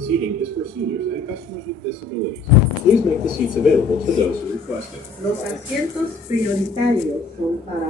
Seating is for seniors and customers with disabilities. Please make the seats available to those who request it. Los asientos prioritarios son para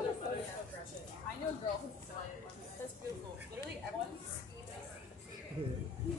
los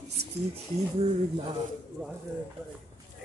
Speak Hebrew, not Roger, like,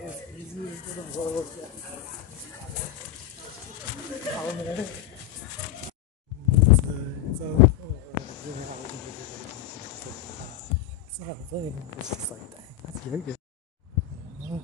as easy as the world. Oh, man. It's, uh, it's, not a thing, it's just like, dang, that's. Uh,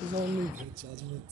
This is only good judgment.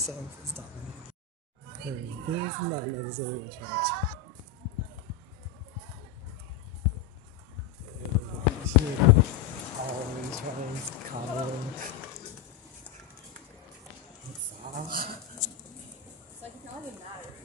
So- You hear is dominating. Not necessarily a church. Yeah, shit. Always calm. What's? It's like even matter.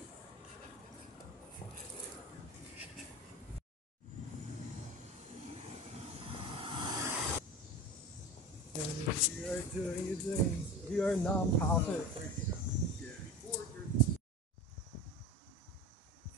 You are doing your thing. You are a non-profit.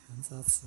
Kansas.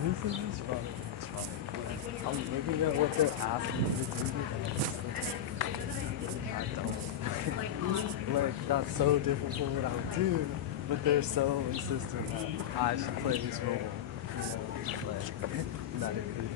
This is just funny. It's funny. I'm looking at what they're asking me to do. I don't. like, that's so different from what I would do, but they're so insistent I should play this role. You know, like, not even.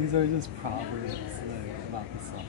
These are just proverbs like about the summer.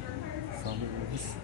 Summers.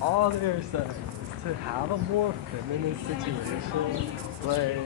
All they're saying to have a more feminine situation. Like,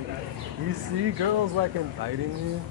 you see girls like inviting you,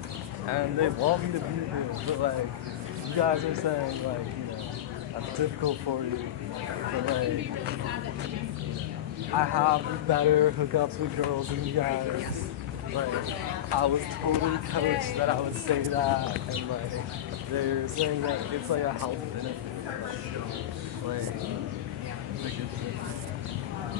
and they want me to be here, but like, you guys are saying like, you know, that's difficult for you. But like, I have better hookups with girls than you guys. Like, I was totally coached that I would say that, and like, they're saying that it's like a health benefit.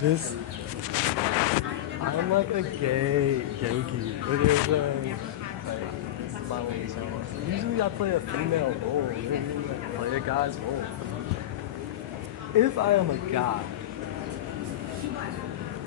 This, I'm like a gay yogi. It is um, like. Usually I play a female role, I play a guy's role. If I am a guy,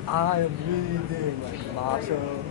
I am really being like macho.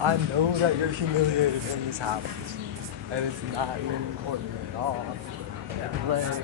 I know that you're humiliated when this happens, and it's not really important at all. Like,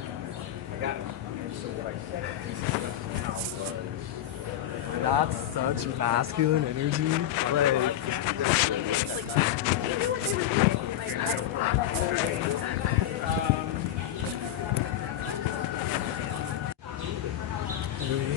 that's such masculine energy. Like,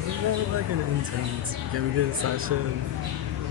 is kind of like an intense yoga session.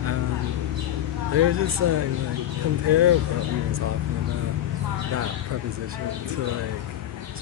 Um, they were just saying, like, compare what we were talking about, that preposition, to like,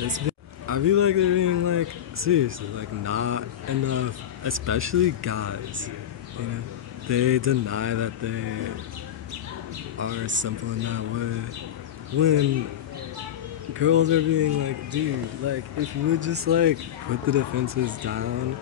just be. I feel like they're being like, seriously, like, not enough, especially guys, you know? They deny that they are simple in that way. When girls are being like, dude, like if you would just like put the defenses down,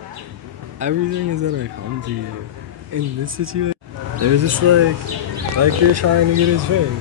everything is gonna come to you. In this situation, they're just like, like you're trying to get a drink.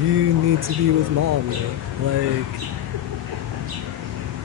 You need to be with mom. Like,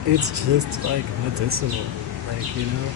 it's just like medicinal. Like, you know?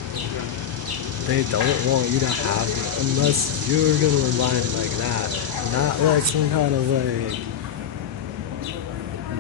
They don't want you to have it unless you're gonna remind like that. Not like some kind of like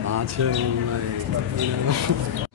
macho, like, you know?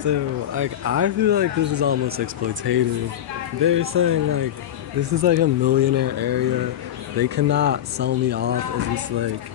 So, like, I feel like this is almost exploitative. They're saying, like, this is like a millionaire area. They cannot sell me off as this, like,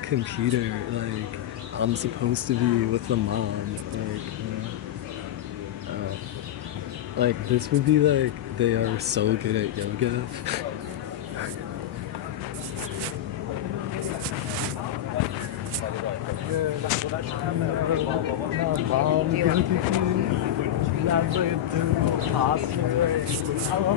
computer. Like, I'm supposed to be with the moms. Like, you uh, like, this would be like, they are so good at yoga.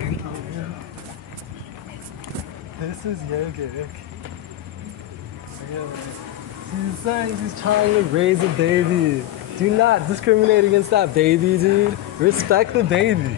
This is yogic. He's saying he's trying to raise a baby. Do not discriminate against that baby, dude. Respect the baby.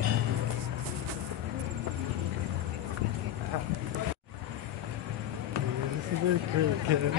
This is a cricket.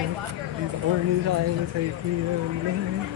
He's only trying to take me in.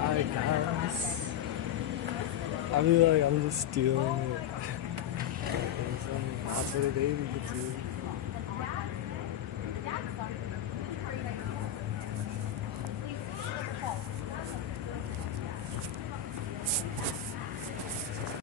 I guess. I feel like I'm just stealing it. That's what a baby could do.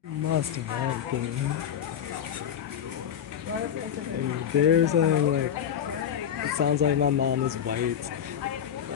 Must want them. And they're saying uh, like, it sounds like my mom is white.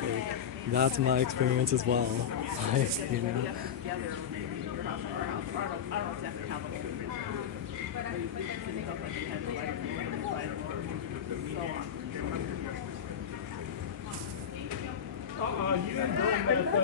Like, that's my experience as well. Like, you know.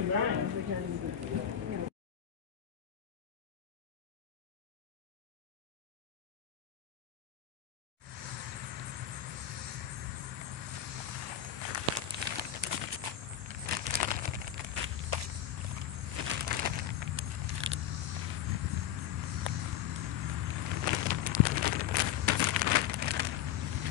Sono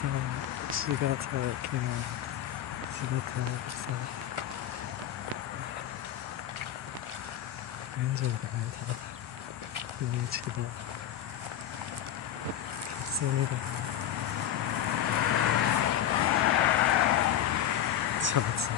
그냥 지가 잘 이렇게 지가 잘 벌써 왼쪽으로 많이 타다. 이 지도 겹습니다. 잡았어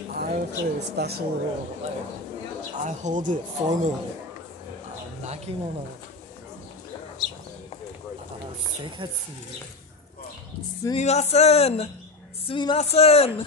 I play special role. I hold it formally. I'm knocking on a uh, seikatsu. Sumimasen! Sumimasen!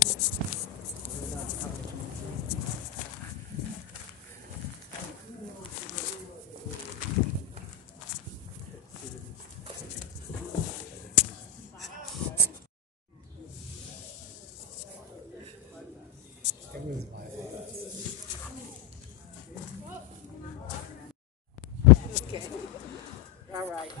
أختي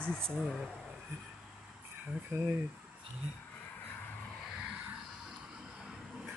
زيد صغير هاي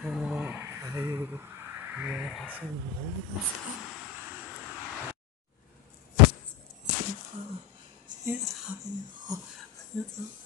كان هاي يا حسن Yeah, it's happening.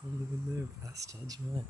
still living there, bastards, man.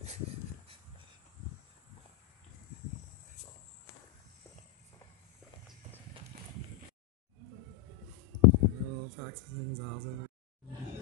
practicing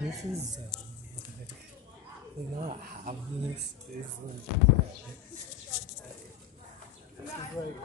This is so amazing. Like, not having this is like, like this is like,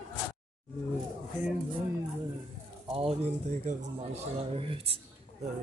all you can think of is martial arts. Like,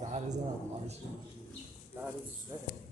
that is not martial. arts. That is sick.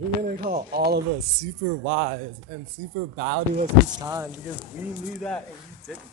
We're gonna call all of us super wise and super bow to us each time because we knew that and you didn't.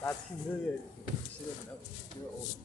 That's humiliating. You should have known. You're old.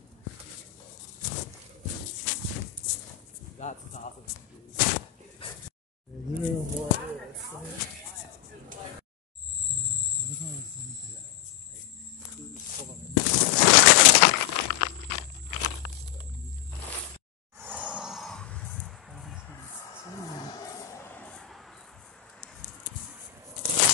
That's toxic. You're what Let's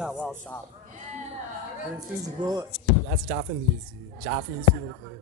That while stop? This is real. That's Japanese. Japanese people good.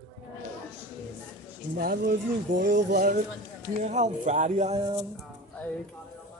Man lives in Blood. You know how bratty I am? Like,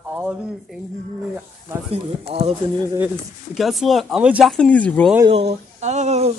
all of you me. My feet all up in your face. Guess what? I'm a Japanese royal. Oh.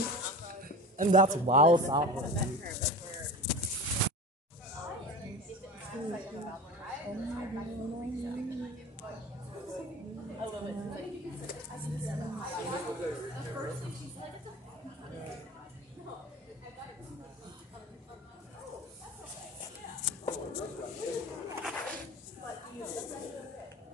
And that's wild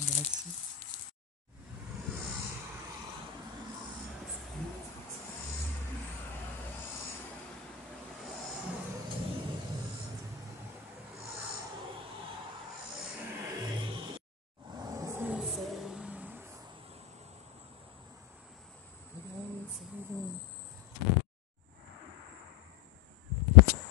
Merci.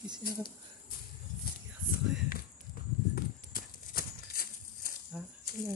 きしながら。いやそれ。あらしな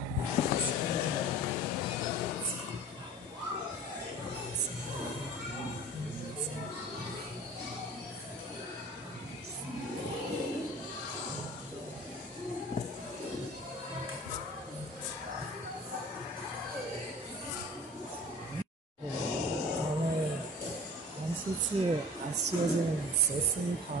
つ次，啊の弦の接線から、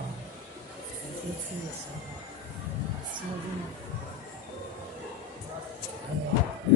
接線の線から、足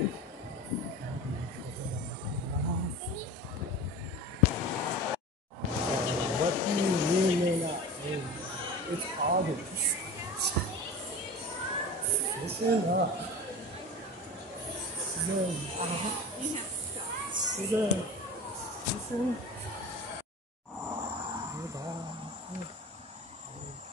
の。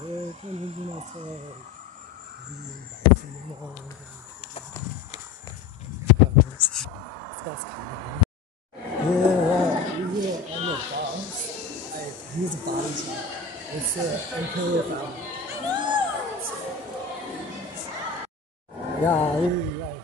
왜또 눈이 났어 날씨 먹어 Use the bottoms. It's an imperial fountain. Yeah, I really like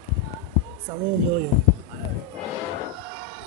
several million.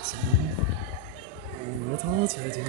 지금, 뭐, 더 재진.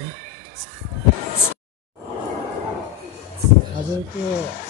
喝过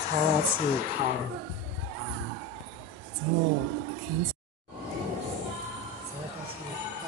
超辣刺汤，啊，之后平时吃的东西太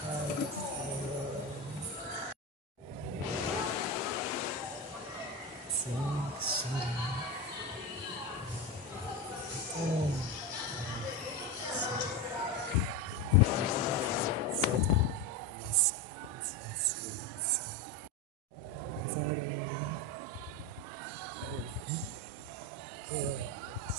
太太咸。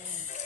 음.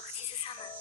口ずさむ楽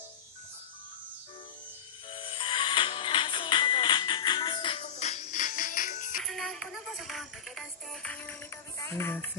しいこと悲しいこと。切ないこの場所抜け出して自由に飛びたいな。こ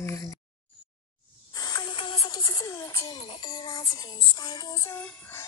れから先進む道ならいいわ自分したいでしょ。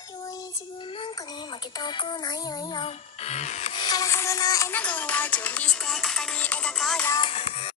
弱い自分なんかに負けたくないよよ。カラフルな絵の具は準備して型に描こうよ。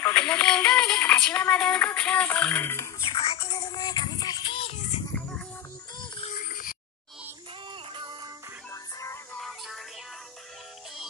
僕の言動で足はまだ動くよ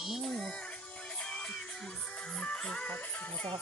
何を一気にこうか、う、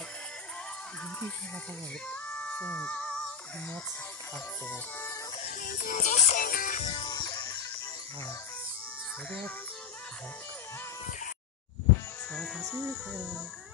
ん、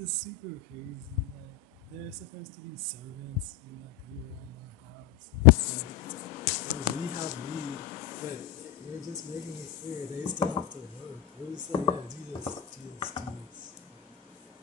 is super crazy. Like, they're supposed to be servants who like who around my house. Like, we have lead, but we're just making it clear they still have to work. We're just like, yeah, do this, do this, do this.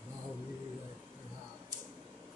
While we like,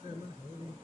home.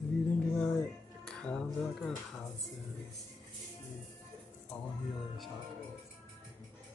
If you think about it, kind of like our houses, all healer chakras.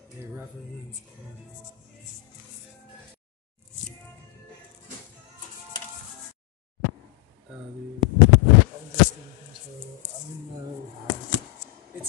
It represents. Uh,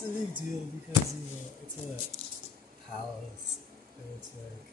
It's a big deal because you know it's a palace, and it's like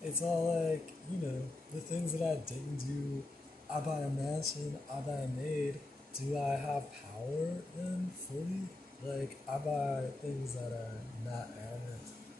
it's all like you know the things that I didn't do. I buy a mansion. I buy a maid. Do I have power then fully? Like I buy things that are not.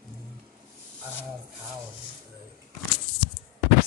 Mm, I have power. Like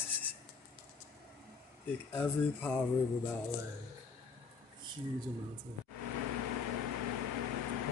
like every proverb about like huge amounts of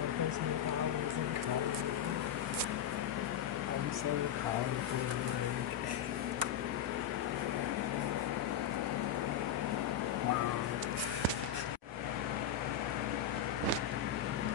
personal powers and colors. I'm so powerful, like wow.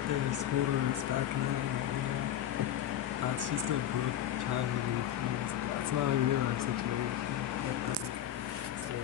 The school is back now, yeah. That's just a good be pleased. That's not a real life situation. But, like, so,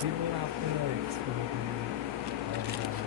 people have to like slowly calm down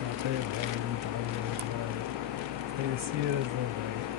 that they're very dominant like they see it as a like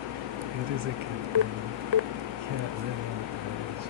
it is a kid thing. Can't live on the edge.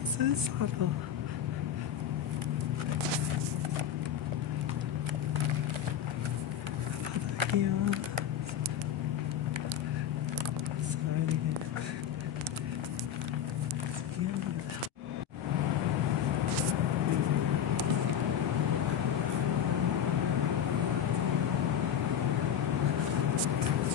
This is subtle.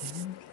I'm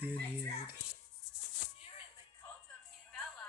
did.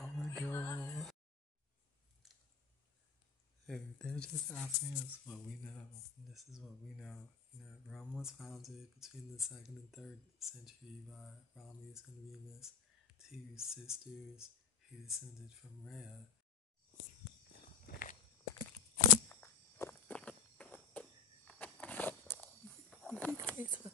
Oh my god. Hey, they're just asking us what we know. This is what we know. You know, Rome was founded between the second and third century by Romulus and Remus, two sisters who descended from Rhea.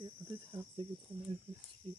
Yeah, other times they get to know the street.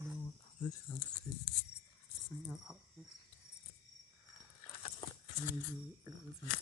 No, other times they bring out office. Maybe it wasn't.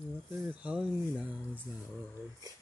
And what they're telling me now is that like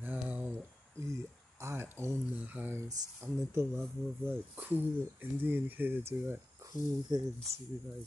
now we I own the house. I'm at the level of like cool Indian kids or like cool kids who like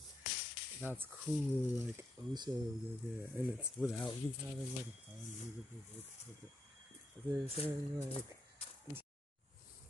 that's cool like Osho yoga and it's without me having like work with it. They're saying like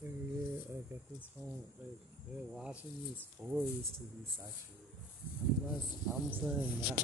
they're like at this point like they're watching these boys to be sexual. Unless I'm saying now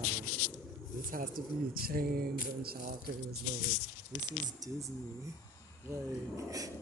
this has to be chained on chakras like this is Disney. Like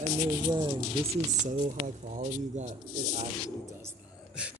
and like this is so high quality that it actually does that.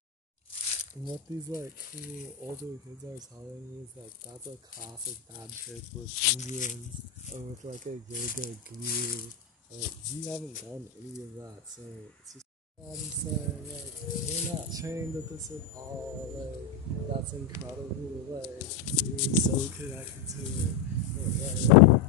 And what these like cool older kids are telling me is like that's a classic bad trip with Indians or with like a yoga guru. Like you haven't done any of that, so it's just I'm saying like we're not trained at this at all. Like that's incredible. Like you're so connected to it. But, like,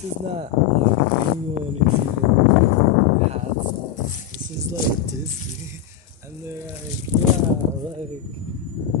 this is not like anyone who's even had sex. This is like Disney. And they're like, yeah, like,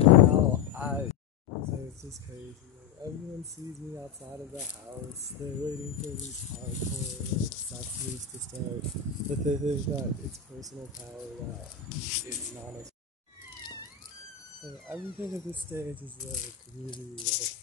now I. So it's just crazy. Like, everyone sees me outside of the house. They're waiting for these hardcore like, sex moves to start. But they think that it's personal power that it's not. So everything at this stage is like really like.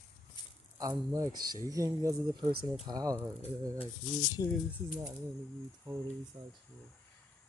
I'm like shaking because of the personal power. Like, you sure this is not going to be totally sexual?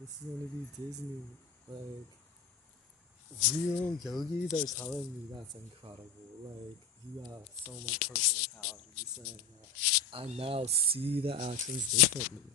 This is going to be Disney. Like, real yogis are telling me that's incredible. Like, you have so much personal power. Saying that. I now see the actions differently.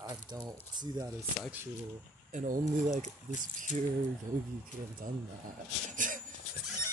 I don't see that as sexual. And only like this pure yogi could have done that.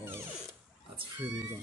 That's pretty like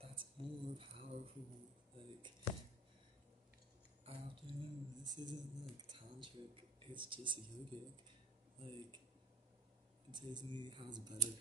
that's more powerful. Like afternoon, this isn't like tantric, it's just yogic. Like Disney has better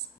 そう。